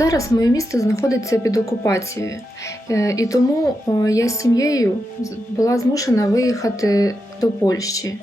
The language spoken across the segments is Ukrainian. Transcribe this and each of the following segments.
Зараз моє місто знаходиться під окупацією, Е, і тому я з сім'єю була змушена виїхати до Польщі.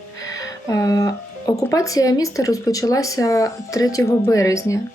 Е, Окупація міста розпочалася 3 березня,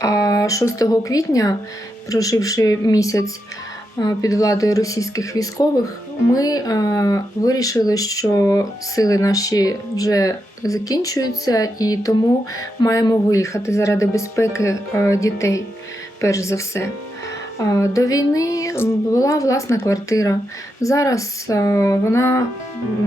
а 6 квітня, проживши місяць е, під владою російських військових, ми е, вирішили, що сили наші вже закінчуються, і тому маємо виїхати заради безпеки е, дітей, перш за все. До війни була власна квартира. Зараз вона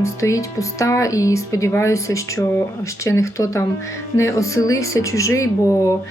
стоїть пуста і сподіваюся, що ще ніхто там не оселився чужий, бо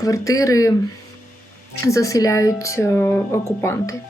квартири заселяють е, окупанти.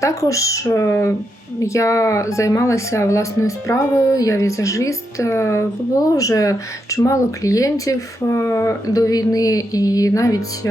Також е, я займалася власною справою, я візажист. Е, Було вже чимало клієнтів е, до війни, і навіть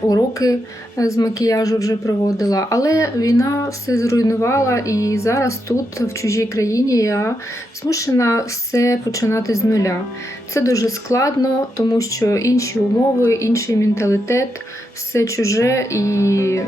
уроки з макіяжу вже проводила. Але війна все зруйнувала, і зараз тут, в чужій країні, я змушена все починати з нуля. Це дуже складно, тому що інші умови, інший менталітет, все чуже і.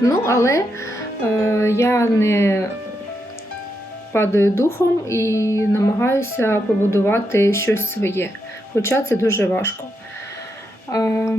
Ну, але е, я не падаю духом і намагаюся побудувати щось своє, хоча це дуже важко. Е,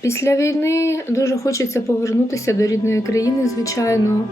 після війни дуже хочеться повернутися до рідної країни, звичайно,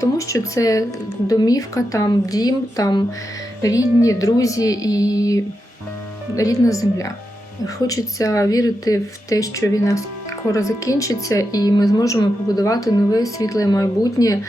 тому що це домівка, там дім, там рідні, друзі і рідна земля. Хочеться вірити в те, що війна скоро закінчиться, і ми зможемо побудувати нове світле майбутнє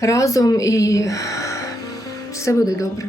разом, і все буде добре.